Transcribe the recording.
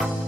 you